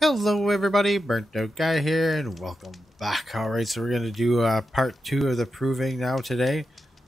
Hello everybody, Burnt Out Guy here, and welcome back. Alright, so we're going to do uh, part two of the proving now today.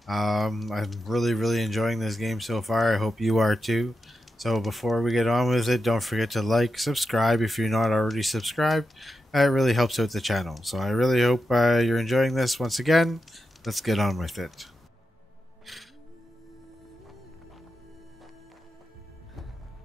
Um, I'm really, really enjoying this game so far. I hope you are too. So before we get on with it, don't forget to like, subscribe if you're not already subscribed. It really helps out the channel. So I really hope uh, you're enjoying this once again. Let's get on with it.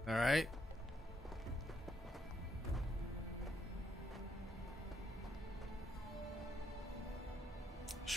Alright.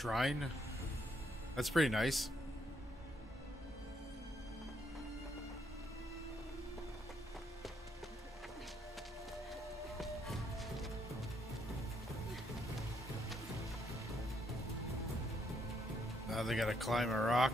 Shrine. That's pretty nice. Now they gotta climb a rock.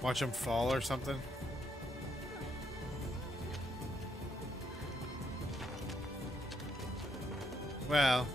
Watch them fall or something. Well.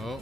Oh.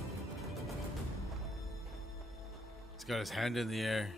He's got his hand in the air.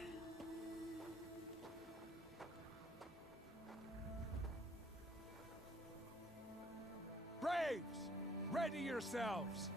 Braves, ready yourselves.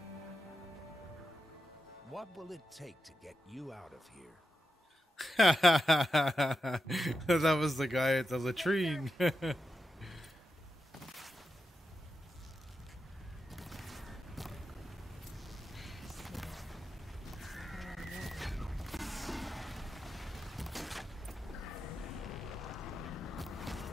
What will it take to get you out of here? that was the guy at the latrine.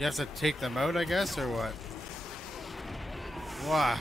you have to take them out, I guess, or what? Wow.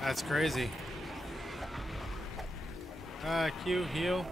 That's crazy. Uh, Q, heal.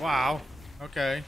Wow. Okay.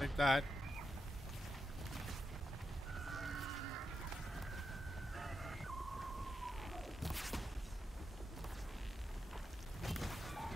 Like that.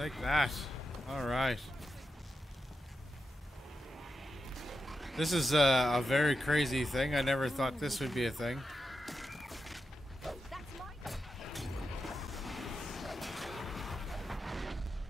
Take that. All right. This is a, a, very crazy thing. I never thought this would be a thing.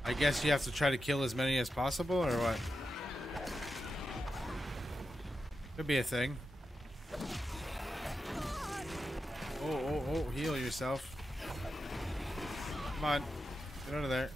I guess you have to try to kill as many as possible, or what? Could be a thing. Oh, oh, oh, heal yourself. Come on. Get out of there.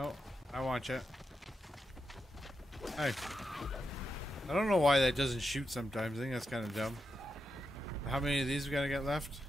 Oh, I want you. Hey. I don't know why that doesn't shoot sometimes. I think that's kind of dumb. How many of these we gotta get left?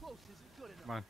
Come on.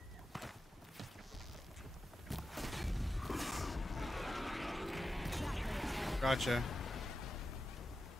Gotcha.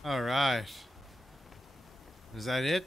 Alright. Is that it?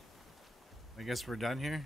I guess we're done here.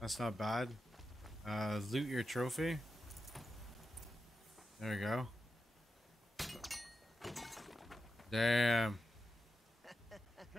That's not bad. Uh, loot your trophy. There we go. Damn.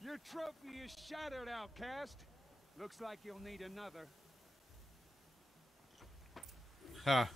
Your trophy is shattered, outcast. Looks like you'll need another. Huh.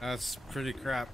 That's pretty crap.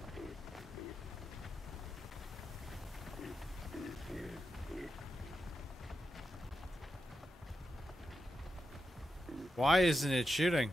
Why isn't it shooting?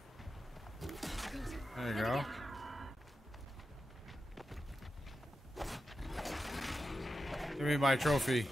There you go. Give me my trophy.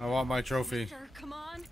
I want my trophy. Come on.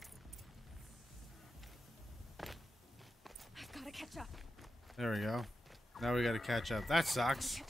I've got to catch up. There we go. Now we got to catch up. That sucks.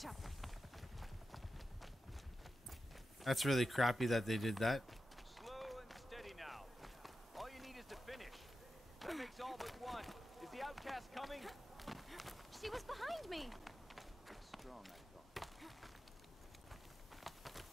That's really crappy that they did that. Slow and steady now. All you need is to finish. That makes all but one. Is the outcast coming? She was behind me. Strong, I thought.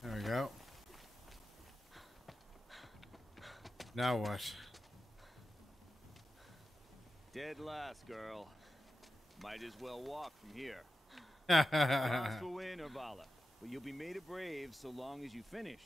There we go. Now what? Dead last, girl. Might as well walk from here. Ross will win or Vala, but you'll be made a brave so long as you finish.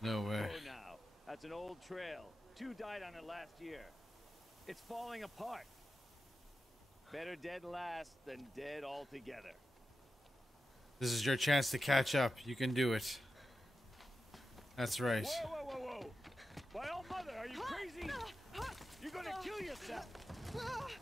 No way. Oh, now. That's an old trail. Two died on it last year. It's falling apart. Better dead last than dead altogether. This is your chance to catch up. You can do it. That's right. Whoa, whoa, whoa, whoa! My old mother, are you crazy? You're gonna kill yourself!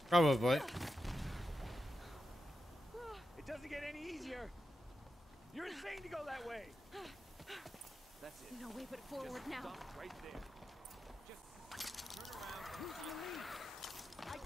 Probably. It doesn't get any easier. You're insane to go that way. That's it. No way but forward Just now. Stop right there. Just turn around. Use your lead. I can't see. Boss.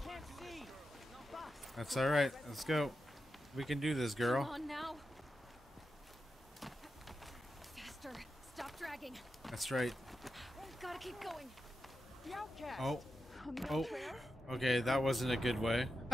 That's all right. Let's go. We can do this, Come girl. on now. Faster. Stop dragging. That's right. Gotta keep going. Oh. Oh. Okay, that wasn't a good way.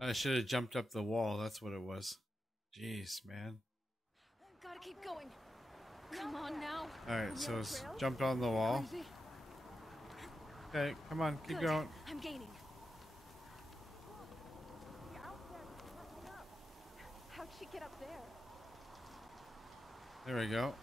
I should have jumped up the wall. That's what it was. Jeez, man. Gotta keep going. Come on now. All right, so jumped on the wall. Okay, come on, keep Good. going. I'm gaining. How'd she get up there? There we go.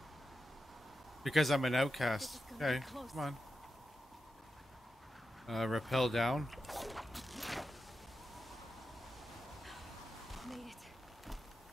Because I'm an outcast. This is gonna Okay, come on. Uh, rappel down. Made it.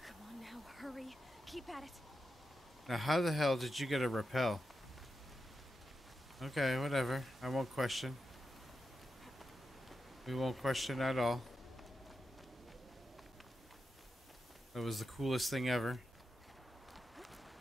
Come on now. Hurry. Keep at it. Now, how the hell did you get a rappel? Okay, whatever. I won't question. We won't question at all. That was the coolest thing ever.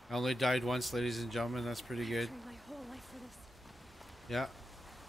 I only died once, ladies and gentlemen. That's pretty good. Trained my whole life for this. Yeah, you Look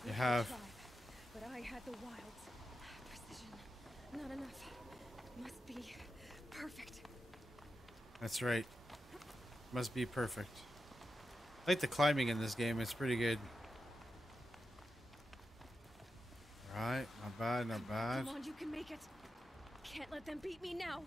at the have. But I had the wilds. Precision. Not enough. Must be perfect. That's right. Must be perfect. I like the climbing in this game. It's pretty good. Right, not bad, not bad. Come on, you can make it. Can't let them beat me now.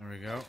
There we go.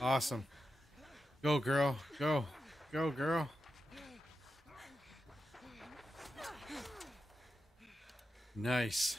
Awesome. Go, girl. Go. Go, girl. Nice.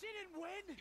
She didn't win.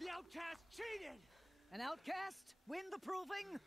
The outcast cheated. An outcast? Win the proving?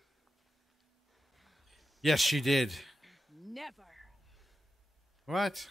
Yes, she did. Never. What?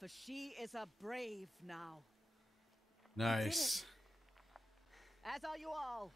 For she is a brave now. Nice. As are you all.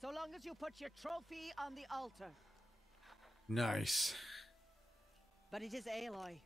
So long as you put your trophy on the altar. Nice. But it is Aloy.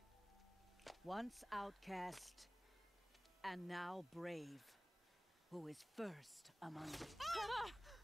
Once outcast, and now brave, who is first among you.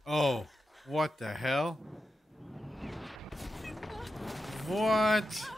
Oh, what the hell? What?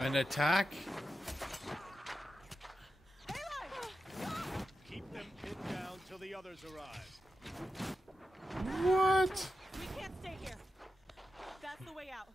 An attack? Keep them pinned down till the others arrive. What? We can't stay here. That's the way out.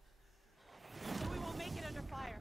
So we won't make it under fire.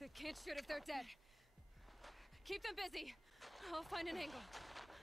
They can't shoot if they're dead. Keep them busy. I'll find an angle.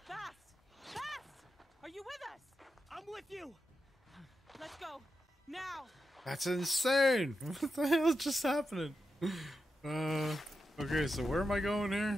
Fast! Fast! Are you with us? I'm with you. Let's go. Now! That's insane. What the hell is just happening? Uh, okay, so where am I going here?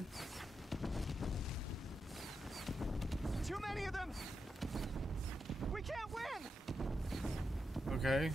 Too many of them. We can't win. Okay,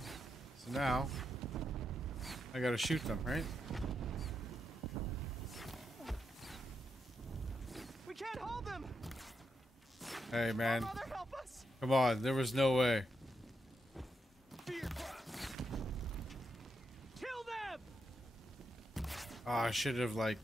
so now I gotta shoot them, right? We can't hold them. Hey, man, Mother, help us. come on. There was no way. Fear. Kill them. Ah, I should have like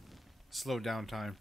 slowed down time.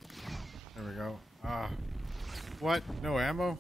There we go. Ah, what? No ammo?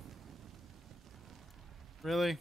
Really?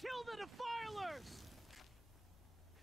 Kill the defilers.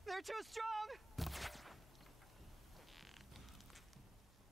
They're too strong.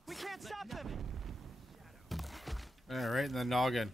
We can't stop them. Yeah, right in the noggin.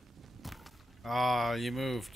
Ah, you moved.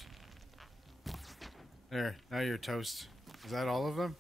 There, now you're toast. Is that all of them?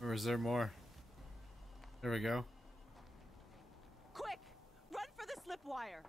Or is there more? There we go. Quick! Run for the slip wire!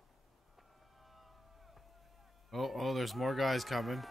Oh, oh, there's more guys coming.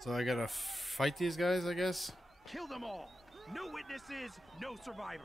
So I gotta fight these guys, I guess? Kill them all. No witnesses, no survivors.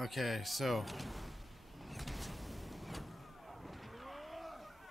Okay, so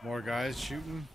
more guys shooting.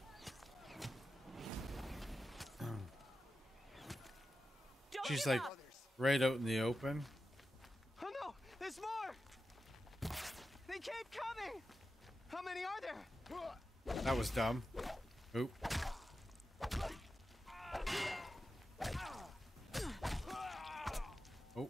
Don't She's like up. right out in the open. No, there's more! They keep coming! How many are there? That was dumb. Oop. Oh.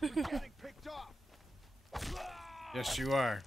Getting picked off. Yes, you are.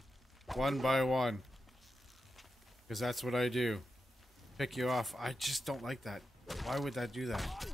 One by one. Because that's what I do. Pick you off. I just don't like that. Why would that do that? Watch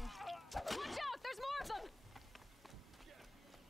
out! There's more of them!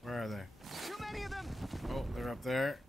Where are they? Too many of them! Oh, they're up there.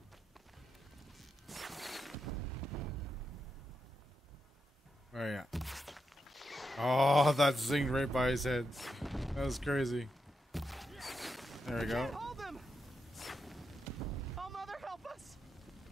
Oh, you at? Oh, that zinged right by his head. That was crazy. There we go. Hold them! Oh, mother!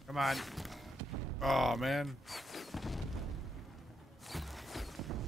Come on. Oh, man.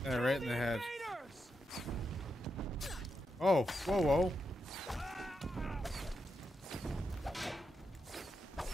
There, right in the head. Oh, whoa, whoa.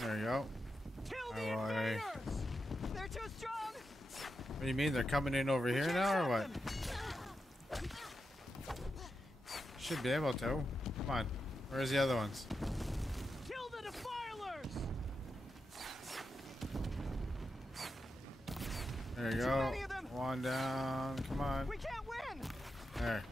There you go. Kill the invaders! They're too strong! What do you mean? They're coming in over here now, or what? Should be able to. Come on. Where's the other ones? Kill the defilers! There you go. many of them. One down. Come on. We can't win! There.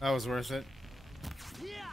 That was worth it. Yeah!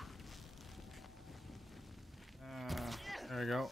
Uh, there we go.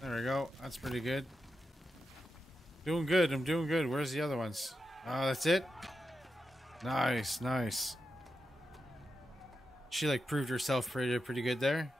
There we go. That's pretty good. Doing good. I'm doing good. Where's the other ones? Oh, that's it? Nice, nice. She like proved herself pretty pretty good there.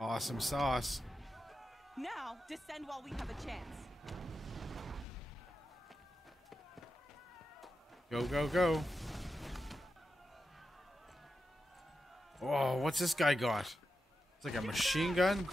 Awesome sauce. Now, descend while we have a chance. Go, go, go. Oh, what's this guy got? It's like a machine gun?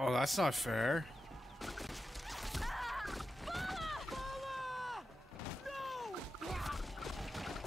Oh, that's not fair.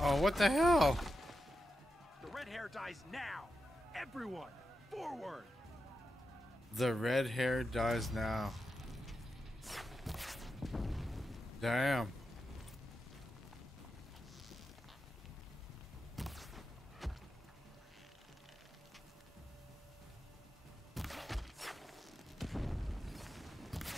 Oh, what the hell? The red hair dies now. Everyone, forward. The red hair dies now. Damn.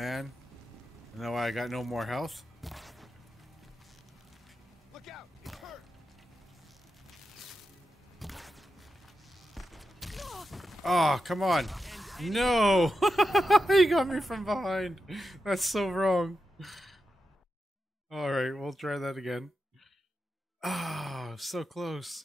Man, you know why I got no more health? Look out. It's hurt. Oh, come on. No! he got me from behind. That's so wrong. Alright, we'll try that again. Ah, so close.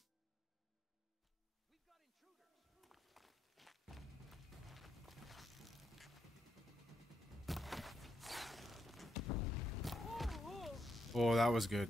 Oh, that was good.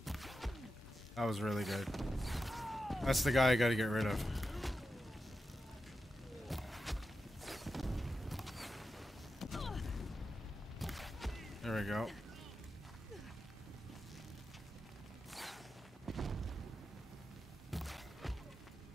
That was really good. That's the guy I gotta get rid of. There we go.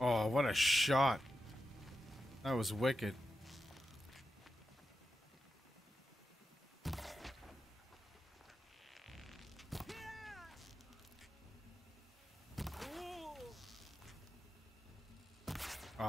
Oh, what a shot. That was wicked.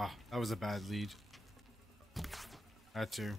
Ah, that was a bad lead. Had to.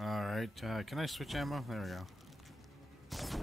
Alright, uh, can I switch ammo? There we go.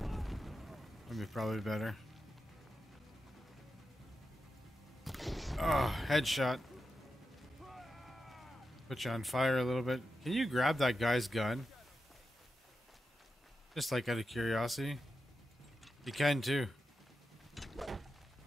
Would be probably better. Oh, headshot. Put you on fire a little bit. Can you grab that guy's gun? Just like out of curiosity. You can too.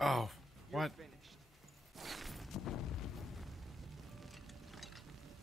Oh, what?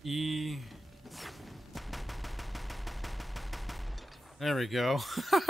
E. There we go.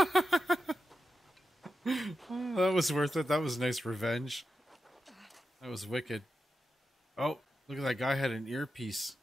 Oh, that was worth it. That was nice revenge. That was wicked. Oh, look at that guy had an earpiece.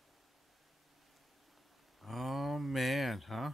Oh man, huh?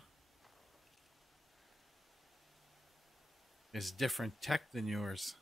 It's different tech than yours.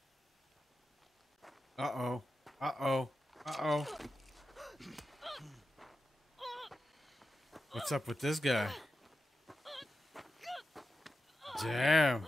Uh oh. Uh oh. Uh oh. What's up with this guy? Damn.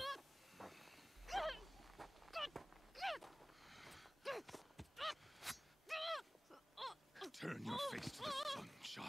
Turn your face to the sun, child.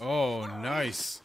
Oh, nice.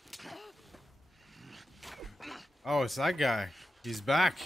Oh, it's that guy. He's back.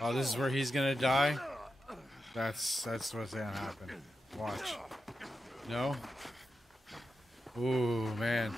Oh, this is where he's gonna die. That's that's what's gonna happen. Watch. No. Ooh, man.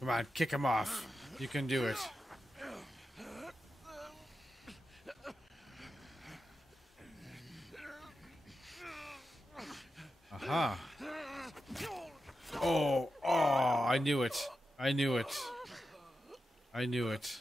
Come on, kick him off. You can do it. Aha. Oh, oh, I knew it. I knew it. I knew it.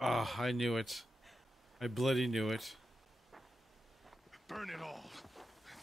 Ah, I knew it. I bloody knew it. Burn it all.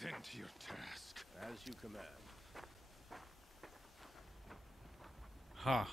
Then to your task. As you command. Huh.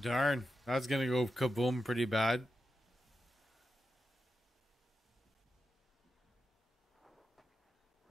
Darn, that's gonna go kaboom pretty bad.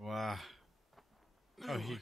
Wow. Oh, he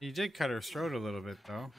he did cut her throat a little bit though.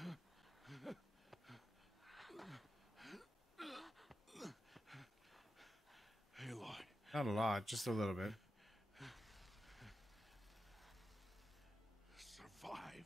Not a lot, just a little bit. survive.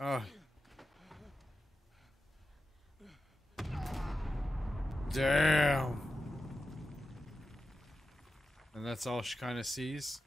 Oh. Damn. And that's all she kind of sees?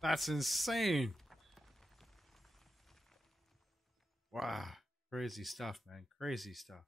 That's insane. Wow. Crazy stuff, man. Crazy stuff.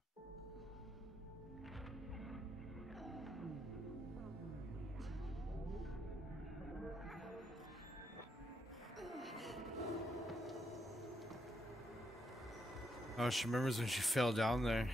Oh, she remembers when she fell down there.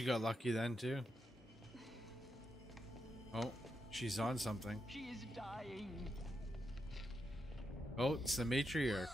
She got lucky then, too. Oh, she's on something. She is dying. Oh, it's the matriarch.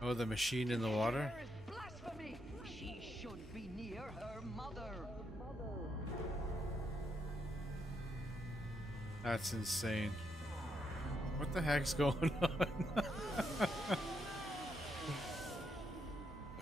Oh, the machine in the water? That's insane. What the heck's going on?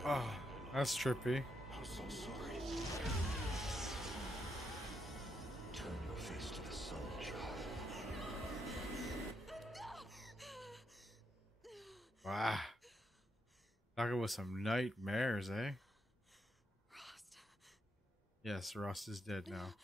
oh, that's trippy. I'm so sorry. Turn your face to the sun, child. Wow. Talking about some nightmares, eh? Rost. Yes, Rost is dead now.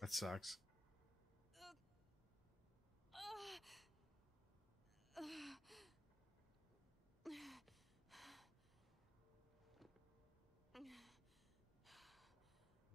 That sucks.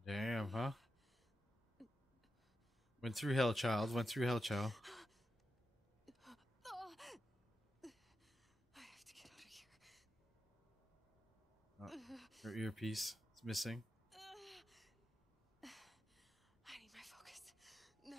Damn, huh? Went through hell, child. Went through hell, child. I have to get out of here. Oh, her earpiece is missing. I need my focus. No.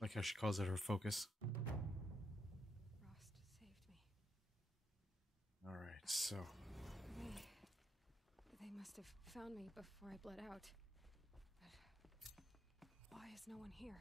Like how she calls it her focus. Rost saved me. Alright, so. Must have found me before I bled out. But why is no one here?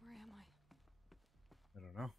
Where am I? I don't know.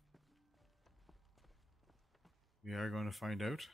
We are going to find out.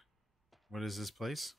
What is this place?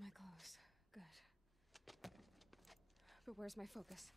My clothes. Good. But where's my focus?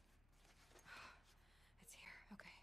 It's here. Okay.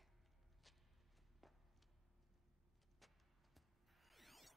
Wait.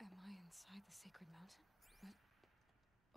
Am I in Inside the sacred mountain? But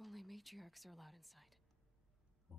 only matriarchs are allowed inside.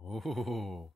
Oh.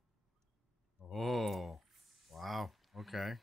Oh. Wow. Okay.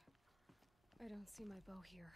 I don't see my bow here.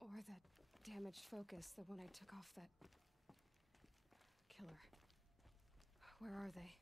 Or that damaged focus, the one I took off that killer. Where are they?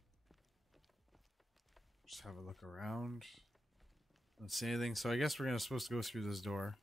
Just have a look around. Don't see anything. So I guess we're gonna supposed to go through this door.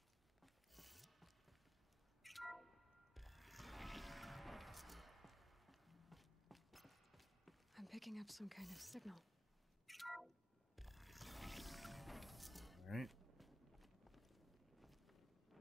Picking up some kind of signal. Alright.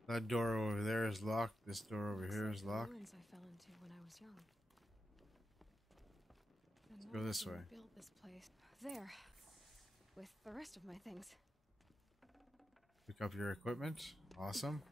That door over there is locked. This door over here is locked. ruins I fell into when I was young. The go this way. Built this place there, with the rest of my things. Pick up your equipment. Awesome.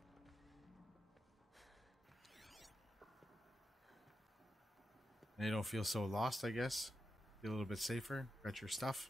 And you don't feel so lost, I guess. Feel a little bit safer. Got your stuff.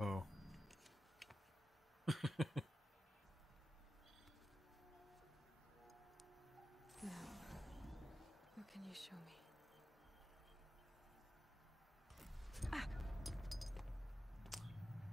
Oh. Now, what can you show me? Ah.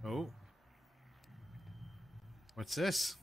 Oh. What's this?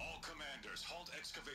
All commanders,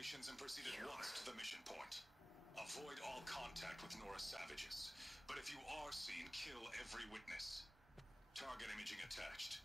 halt and proceed at once to the mission point. Avoid all contact with Nora savages. But if you are seen, kill every witness. Target imaging attached.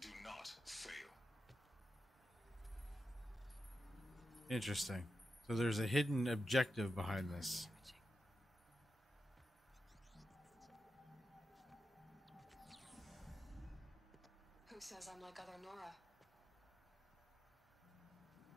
Do not fail. Interesting. So there's a hidden objective behind this. Who says I'm like other Nora?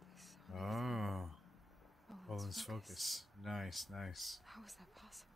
I saw Oh. oh, oh Owen's Owen's focus. Nice, nice. How is that possible?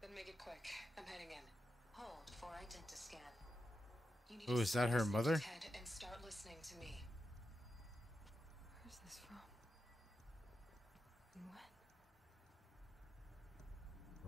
Then make it quick. I'm heading in. Hold for identiscan. You need Oh, is that her mother? Ted and start listening to me. Where's this from? And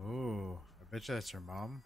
when? Oh, I bet you that's her mom.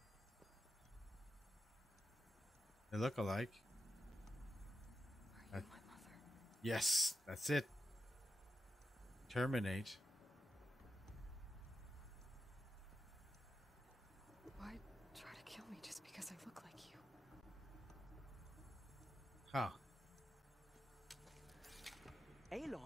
They look alike. Are you That- my mother? Yes, that's it. Terminate. Why try to kill me just because I look like you? Huh. Aloy,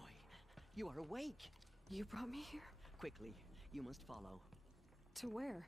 you are awake. You brought me here? Quickly, you must follow. To where?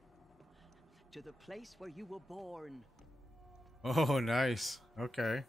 To the place where you were born. Oh, nice. Okay.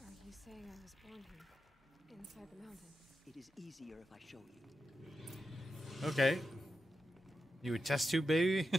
Are you saying I was born here? Inside the mountain? It is easier if I show you. Okay. You a test tube baby?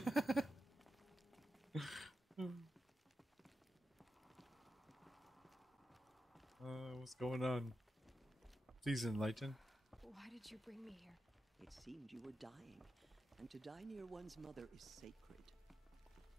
uh, what's going on? Please enlighten. Why did you bring me here? It seemed you were dying, and to die near one's mother is sacred.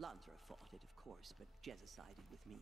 Lansra fought it, of course, but Jezza sided with me.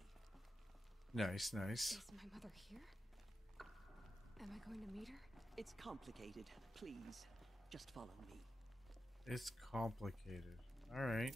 Nice, nice. Is my mother here? Am I going to meet her? It's complicated. Please, just follow me. It's complicated. All right.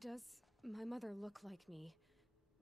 Does my mother look like me,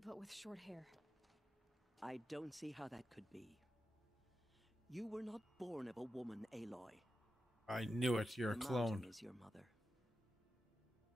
but with short hair? I don't see how that could be. You were not born of a woman, Aloy. I knew it. You're a the clone. mountain is your mother.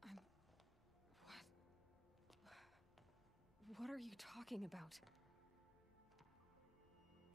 I'm. What? What are you talking about?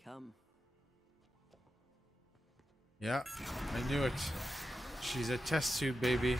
Come. Yeah, I knew it. She's a test tube baby.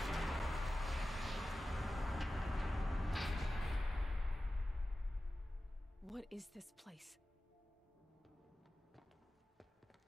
What is this place?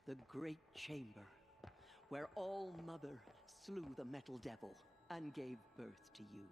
The Great Chamber, where All Mother slew the Metal Devil and gave birth to you.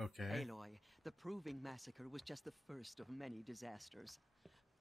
Okay. Aloy, the Proving Massacre was just the first of many disasters.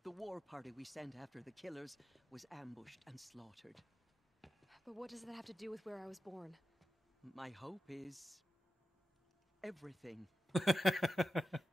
The war party we sent after the killers was ambushed and slaughtered. But what does that have to do with where I was born? My hope is everything.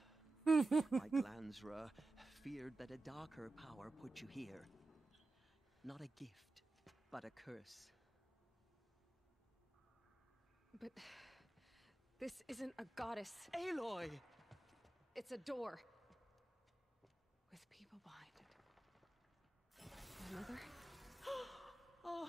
like Lansra, feared that a darker power put you here. Not a gift, but a curse. But. This isn't a goddess. Aloy! It's a door. With people behind it. My mother? Oh,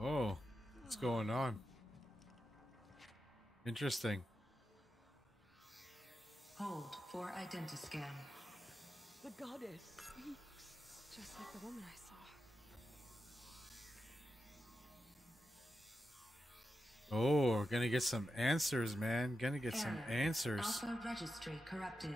Oh, what's going on? Interesting. Hold for identiscan. the goddess speaks. Just like the woman I saw. Oh, we're gonna get some answers, man. Gonna get some answers. Alpha registry corrupted.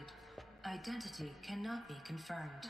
Identity cannot be confirmed.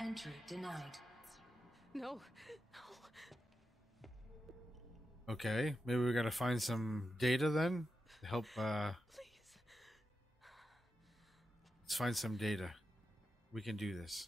Entry denied. No. Okay, maybe we gotta find some data then to help. uh Please. Let's find some data. We can do this.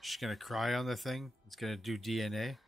She's gonna cry on the thing. It's gonna do DNA.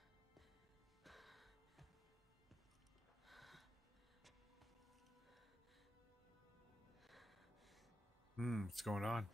Hmm, what's going on?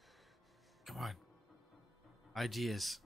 Come on. Ideas.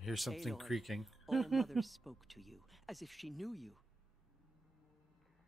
I hear something Aloy, creaking. All Mother spoke to you as if she knew you.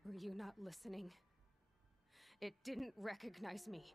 Were you not listening? It didn't recognize me.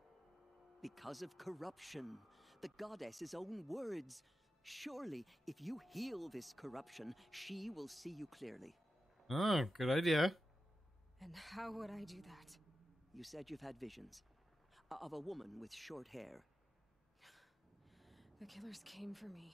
Because of corruption. The goddess's own words. Surely, if you heal this corruption, she will see you clearly. Oh, good idea. And how would I do that? You said you've had visions of a woman with short hair. The killers came for me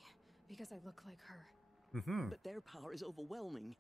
because I look like her. Mm-hmm. But their power is overwhelming.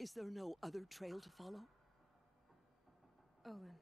Is there no other trail to follow? Olin.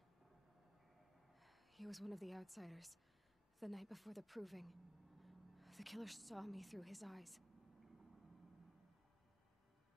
He was one of the outsiders. The night before the proving. The killer saw me through his eyes.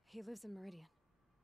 He lives in Meridian.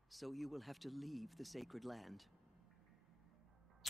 So you will have to leave the sacred land.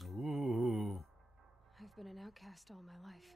Ooh. I've been an outcast all my life.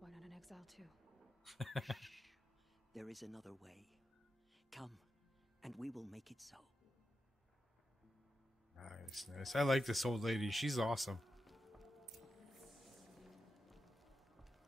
Why not an exile too? There is another way. Come, and we will make it so. Nice, nice. I like this old lady. She's awesome.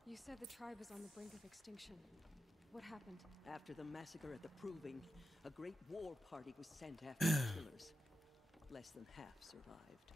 You said the tribe is on the brink of extinction. What happened? After the massacre at the Proving, a great war party was sent after the killers. Less than half survived.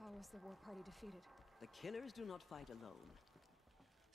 How was the war party defeated? The killers do not fight alone.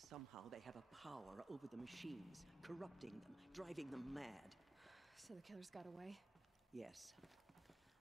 Somehow they have a power over the machines, corrupting them, driving them mad. So the killers got away? Yes.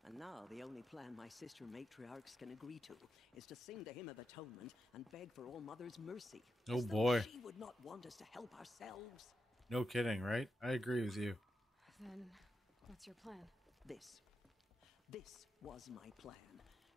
And now the only plan my sister matriarchs can agree to is to sing the hymn of atonement and beg for All Mother's mercy. Oh, boy. She would not want us to help ourselves. No kidding, right? I agree with you. Then, what's your plan? This. This was my plan.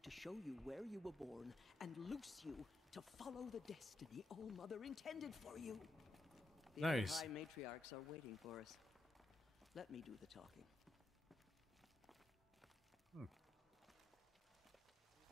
To show you where you were born and loose you to follow the destiny All Mother intended for you. The other Nice. High matriarchs are waiting for us. Let me do the talking.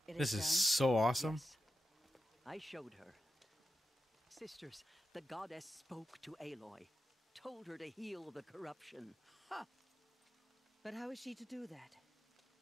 It This is done? so awesome. Yes. I showed her. Sisters, the goddess spoke to Aloy, told her to heal the corruption. But how is she to do that?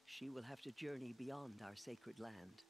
She will have to journey beyond our sacred land.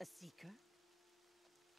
A seeker?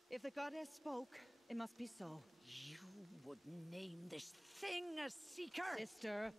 If the goddess spoke, it must be so. You would name this thing a seeker? Sister,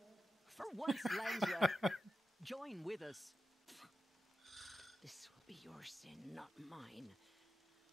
For once, Lansra, join with us. This will be your sin, not mine.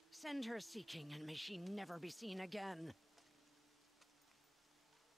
Send her seeking, and may she never be seen again.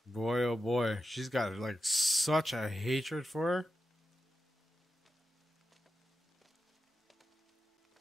Boy, oh boy. She's got like such a hatred for her.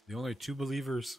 The only two believers.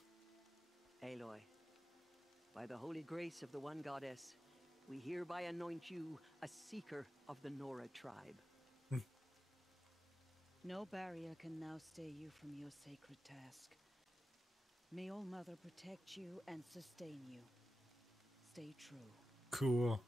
Aloy, By the holy grace of the one goddess, we hereby anoint you a seeker of the Nora tribe. No barrier can now stay you from your sacred task. May All Mother protect you and sustain you. Stay true. Cool.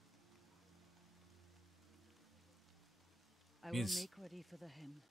I will make ready for the hymn.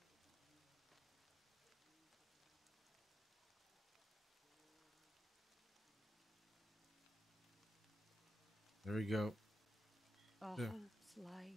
There we go. Our Yeah. hopes lie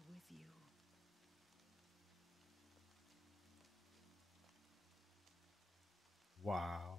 Wow.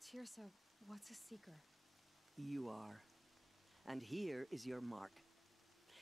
Teersa, what's a seeker? You are. And here is your mark.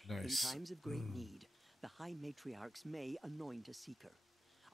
Nice. In times of great Mm. need, the High Matriarchs may anoint a seeker,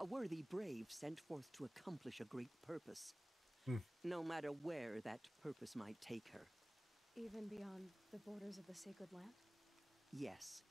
a worthy brave sent forth to accomplish a great purpose, Hmm. no matter where that purpose might take her. Even beyond the borders of the sacred land? Yes.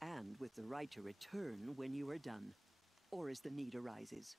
And with the right to return when you are done, or as the need arises.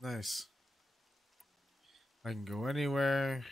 Nice. I can go anywhere.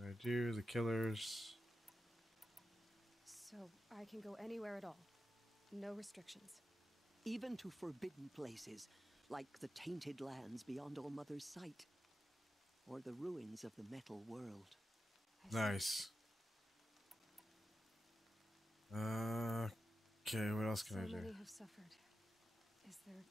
I do the killers. So I can go anywhere at all. No restrictions. Even to forbidden places, like the tainted lands beyond All Mother's sight, or the ruins of the metal world. Nice. Uh, okay, what else can so I do? many have suffered. Is there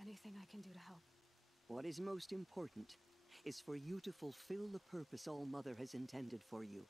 anything I can do to help? What is most important is for you to fulfill the purpose All Mother has intended for you.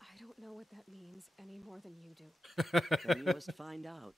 I don't know what that means any more than you do. then you must find out.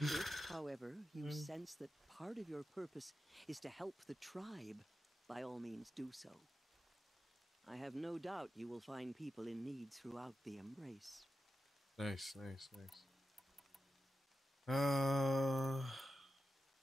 If, however, you sense that part of your purpose is to help the tribe, by all means do so. I have no doubt you will find people in need throughout the embrace. Nice, nice, nice. Uh,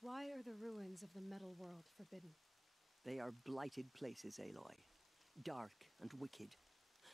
Why are the ruins of the metal world forbidden? They are blighted places, Aloy. Dark and wicked,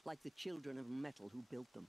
like the children of metal who built them.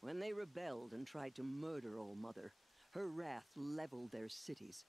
When they rebelled and tried to murder All Mother, her wrath leveled their cities,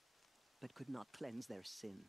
but could not cleanse their sin.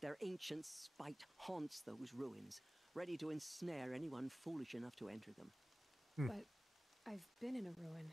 Their ancient spite haunts those ruins, ready to ensnare anyone foolish enough to enter them. But I've been in a ruin.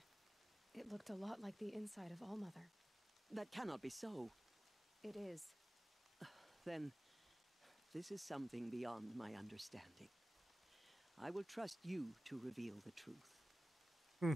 It looked a lot like the inside of All Mother. That cannot be so. It is. Then, this is something beyond my understanding. I will trust you to reveal the truth. Hmm.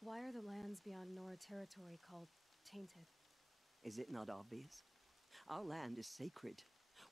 Why are the lands beyond Nora territory called tainted? Is it not obvious? Our land is sacred.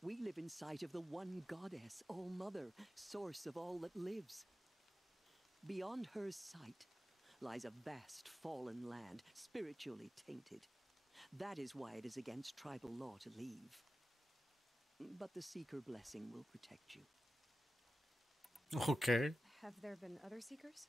We live in sight of the one goddess, All Mother, source of all that lives. Beyond her sight lies a vast fallen land, spiritually tainted. That is why it is against tribal law to leave. But the Seeker blessing will protect you. okay. Have there been other seekers?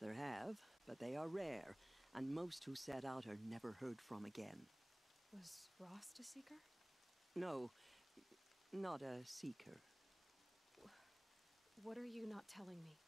There have, but they are rare, and most who set out are never heard from again. Was Rost a seeker? No, not a seeker. What are you not telling me?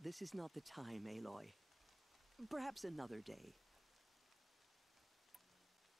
This is not the time, Aloy. Perhaps another day.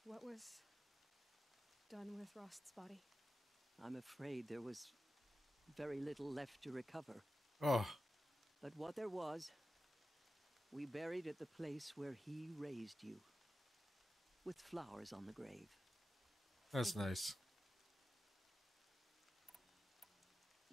What was done with Rost's body? I'm afraid there was very little left to recover. Oh, But what there was, we buried at the place where he raised you, with flowers on the grave. that's nice.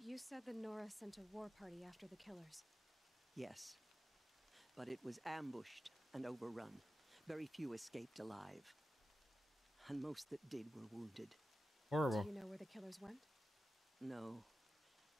You said the Nora sent a war party after the killers. Yes, but it was ambushed and overrun. Very few escaped alive, and most that did were wounded. Horrible. Do you know where the killers went? No,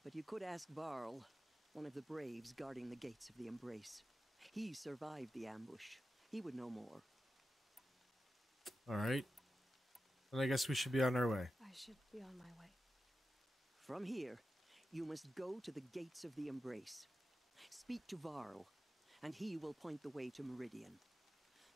but you could ask Varl, one of the braves guarding the gates of the Embrace. He survived the ambush. He would know more. All right. Then I guess we should be on our way. I should be on my way. From here, you must go to the gates of the Embrace. Speak to Varl, and he will point the way to Meridian.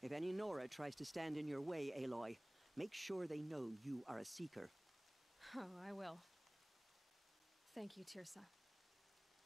If any Nora tries to stand in your way, Aloy, make sure they know you are a seeker. Oh, I will. Thank you, Teersa,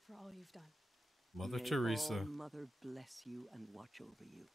for all you've done. Mother May Teresa. All Mother bless you and watch over you.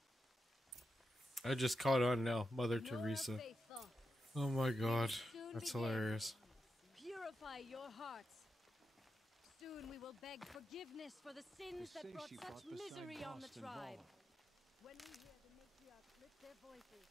I just caught on now. Mother Teresa. Oh my god. That's hilarious. Purify your hearts. Soon we will beg forgiveness for the sins that brought such fought misery on the tribe. When we hear the matriarchs lift their voices,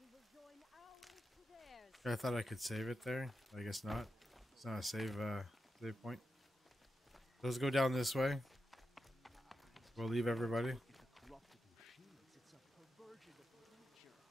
we will join ours to theirs. I thought I could save it there. I guess not. It's not a save uh save point. Let's go down this way. We'll leave everybody.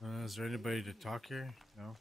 Uh, is there anybody to talk here? No.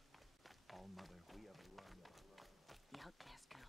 All mother, we have learned. The outcast girl.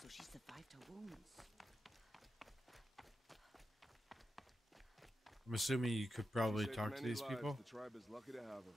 So she survived her wounds. I'm assuming you could probably talk to these lives. people. The tribe is lucky to have her.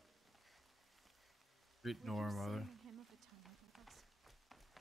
Greet Nora, mother. Singing hymn of atonement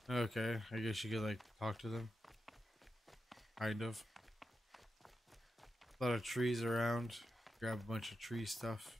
with us. Okay, I guess you could like talk to them. Kind of. A lot of trees around. Grab a bunch of tree stuff.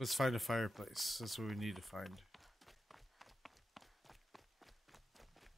Let's find a fireplace. That's what we need to find.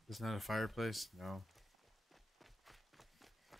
It's not a fireplace? No.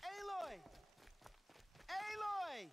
Aloy! Aloy!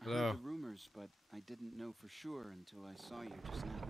I Hello. heard the rumors, but I didn't know for sure until I saw you just now.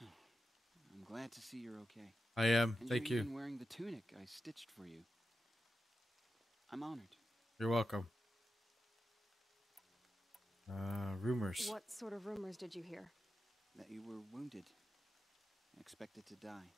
I'm glad to see you're okay. I am. And Thank you're you. even wearing the tunic I stitched for you. I'm honored. You're welcome. Uh, rumors. What sort of rumors did you hear? That you were wounded, expected to die.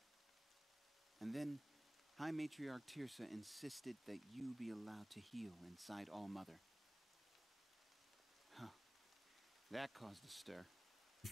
And then High Matriarch Teersa insisted that you be allowed to heal inside All Mother. Huh. That caused a stir.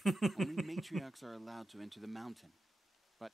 Only matriarchs are allowed to enter the mountain. But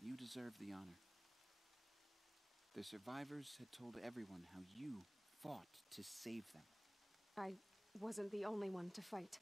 you deserve the honor. The survivors had told everyone how you fought to save them. I wasn't the only one to fight.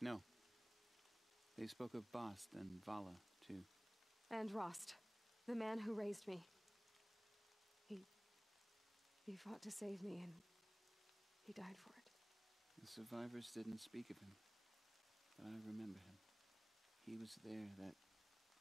No. They spoke of Bast and Vala, too. And Rost, the man who raised me. He. He fought to save me, and he died for it. The survivors didn't speak of him, but I remember him. He was there that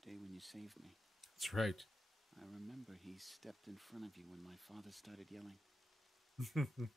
day when you saved me. That's right. I remember he stepped in front of you when my father started yelling.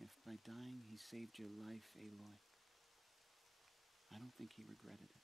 If by dying he saved your life, Aloy, I don't think he regretted it.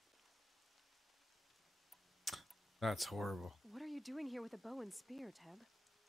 That's horrible. What are you doing here with a bow and spear, Teb?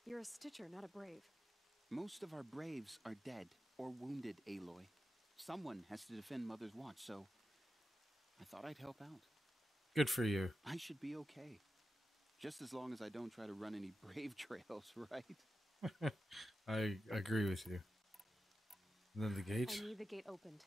You're a stitcher, not a brave. Most of our braves are dead or wounded, Aloy. Someone has to defend Mother's Watch, so I thought I'd help out. Good for you. I should be okay. Just as long as I don't try to run any brave trails, right? I agree with you. And then the gate. I need the gate opened.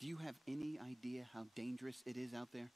Do you have any idea how dangerous it is out there?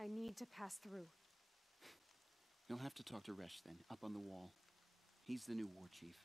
I need to pass through. You'll have to talk to Resh then, up on the wall. He's the new war chief.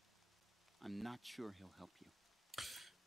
I'm not sure he'll help you.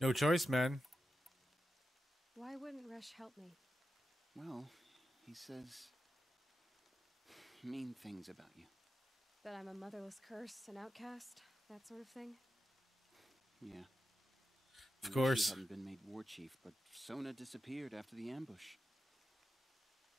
No choice, man. Why wouldn't Resh help me? Well, he says mean things about you. That I'm a motherless curse, an outcast, that sort of thing? Yeah. Of I course. You hadn't been made war chief, but Sona disappeared after the ambush.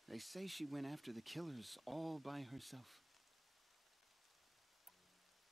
They say she went after the killers all by herself.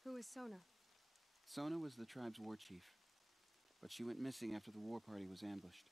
Who is Sona? Sona was the tribe's war chief, but she went missing after the war party was ambushed.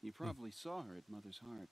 You hmm. probably saw her at Mother's Heart.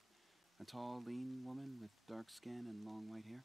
A tall, lean woman with dark skin and long white hair.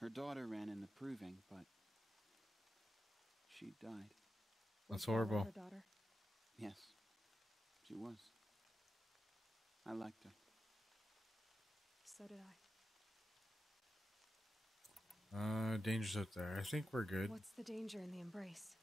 Her daughter ran in the proving, but she died. That's horrible. Her daughter. Yes, she was. I liked her. So did I. Uh, danger's out there. I think we're good. What's the danger in the embrace?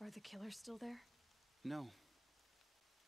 Are the killers still there? No,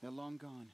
they're long gone.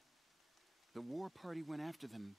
The war party went after them,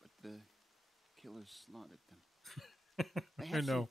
but the killers slaughtered them. I know.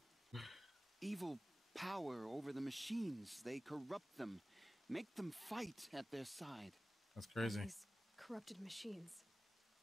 evil power over the machines. They corrupt them, make them fight at their side. That's crazy. These corrupted machines.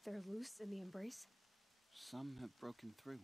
They're loose in the embrace? Some have broken through.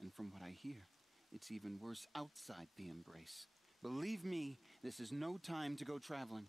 And from what I hear, it's even worse outside the embrace. Believe me, this is no time to go traveling.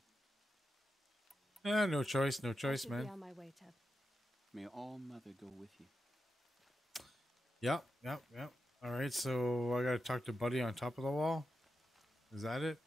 Eh, no choice, no choice, man. Be on my way, Teb. May All Mother go with you. Yep, yep, yep. All right, so I gotta talk to Buddy on top of the wall. Is that it?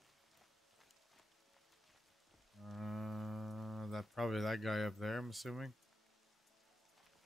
Uh, that probably that guy up there. I'm assuming.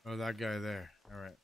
Oh, that guy there. All right.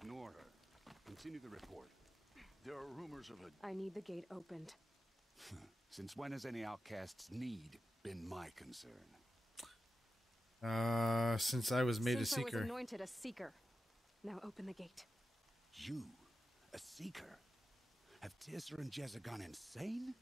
Ignore her. Continue the report. There are rumors of a... I need the gate opened. Since when has any outcast's need been my concern? Uh, since I was made Since a I was anointed a seeker. Now open the gate. You? A seeker? Have Teersa and Jezza gone insane?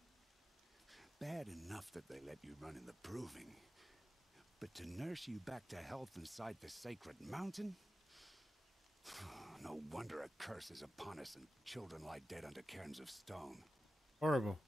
Bad enough that they let you run in the proving. But to nurse you back to health inside the sacred mountain? No wonder a curse is upon us and children lie dead under cairns of stone. Horrible.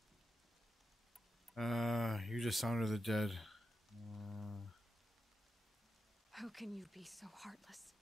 Uh, you just sounded the dead. Uh, How can you be so heartless?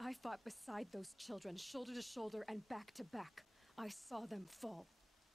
I fought beside those children, shoulder to shoulder and back to back. I saw them fall.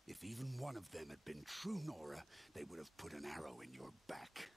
If even one of them had been true Nora, they would have put an arrow in your back.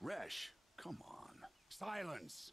Resh, come on. Silence!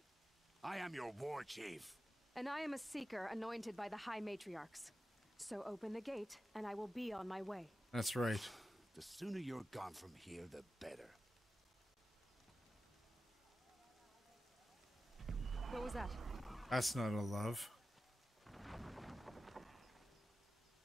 I am your war chief. And I am a seeker anointed by the High Matriarchs. So open the gate, and I will be on my way. that's right. The sooner you're gone from here, the better. What was that? That's not a love.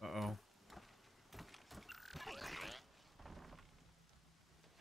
Uh oh.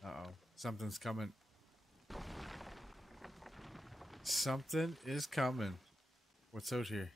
Uh oh. Something's coming. Something is coming. What's out here?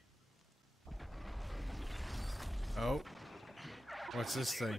Oh. What's this thing?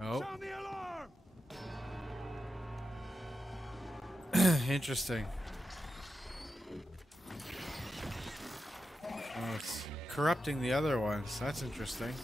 Oh. Sound the alarm! Interesting. Oh, it's corrupting the other ones. That's interesting.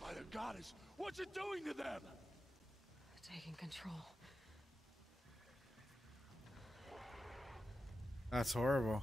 By the goddess, what's it doing to them? Taking control. That's horrible.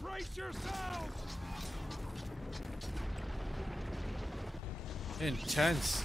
Brace yourselves! Intense.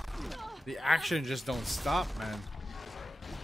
The action just don't stop, man.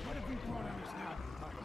What have we brought on us now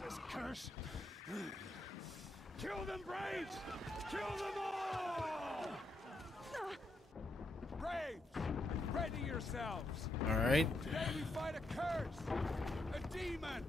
this curse? Kill them, Braves! Kill them all! Braves, ready yourselves. All right. Today we fight a curse, a demon.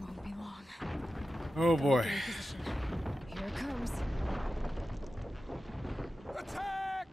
Won't be long. Oh boy. Get in position. Here it comes. Attack!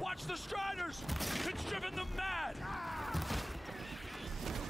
Watch the Striders! It's driven them mad!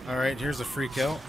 All right, here's a free kill.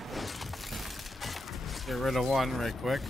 Get rid of one right quick.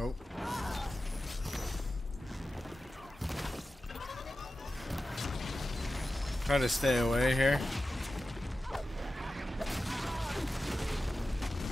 Oh. Try to stay away here.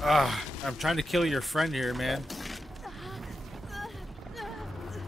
Ah, I'm trying to kill your friend here, man.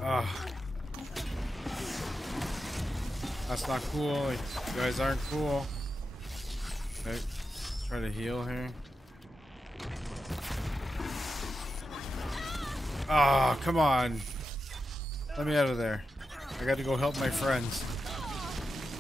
Ah. That's not cool. You guys aren't cool. Okay, try to heal here. Ah, come on. Let me out of there. I got to go help my friends.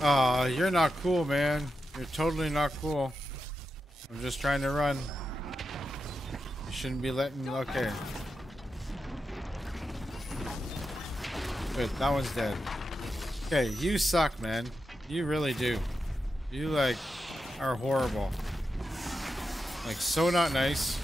Ah, you're not cool, man. You're totally not cool. I'm just trying to run. You shouldn't be letting. Me okay. Good, that one's dead. Okay, you suck, man. You really do. You, like, are horrible. Like, so not nice.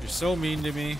You're so mean to me.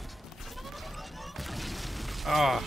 Ah.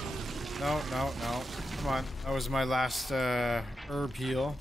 No, no, no. Come on. That was my last, uh, herb heal.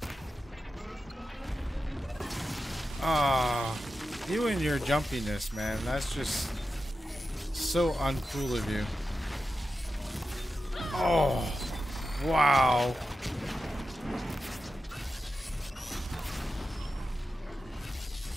Ah. You and your jumpiness, man. That's just so uncool of you. Oh. Wow.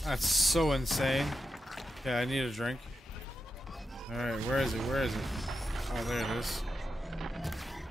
That's so insane. Yeah, I need a drink. Alright, where is it? Where is it? Oh, there it is.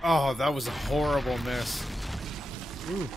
Oh, that was a horrible miss. Ooh.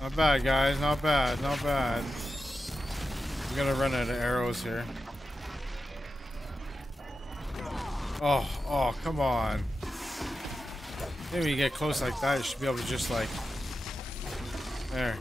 Not bad, guys. Not bad. Not bad. I'm gonna run out of arrows here. Oh, oh, come on. Maybe you get close like that, you should be able to just like... There.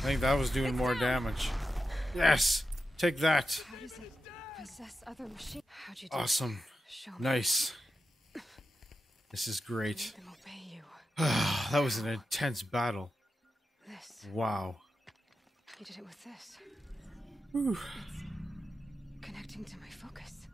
I think that was doing more damage. Yes! Take that! Awesome. Nice. This is great. That was an intense battle. This. Wow. You did it with this. Whew. It's connecting to my focus.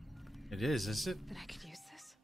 It is, is it? Then I could use this.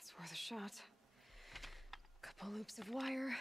It's worth a shot. A Couple loops of wire.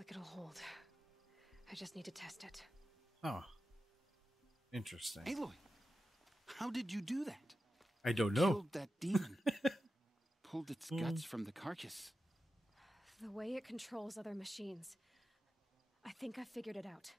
Looks like it'll hold. I just need to test it. Oh. Interesting. Aloy, how did you do that? I don't know. Killed that demon. Pulled its guts from the carcass. The way it controls other machines. I think I figured it out.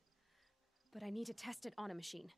But I need to test it on a machine.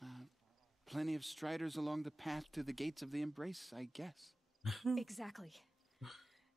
Uh, plenty of striders along the path to the gates of the embrace, I guess. exactly.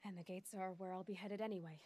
And the gates are where I'll be headed anyway.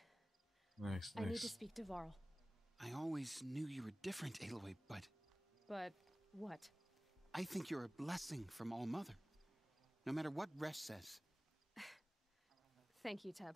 Nice, I need to speak to Varl. I always knew you were different, Aloy, but But what? I think you're a blessing from All Mother. No matter what Resh says, Thank you, Teb.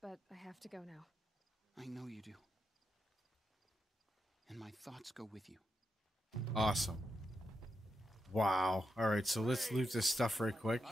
But I have to go now. I know you do. And my thoughts go with you. Awesome. Wow. Alright, so let's loot this stuff right quick.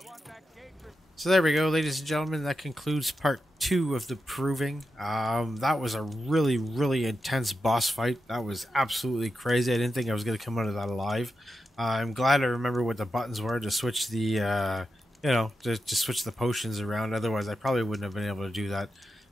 So there we go, ladies and gentlemen. That concludes part two of the proving. Um, that was a really, really intense boss fight. That was absolutely crazy. I didn't think I was going to come out of that alive. Uh, I'm glad I remember what the buttons were to switch the, uh, you know, to, to switch the potions around. Otherwise, I probably wouldn't have been able to do that.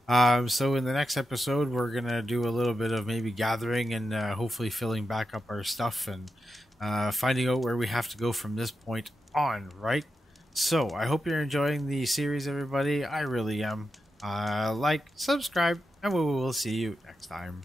Um, so in the next episode, we're gonna do a little bit of maybe gathering and uh, hopefully filling back up our stuff and uh, finding out where we have to go from this point on. Right. So I hope you're enjoying the series, everybody. I really am. Uh, like, subscribe, and we will see you next time.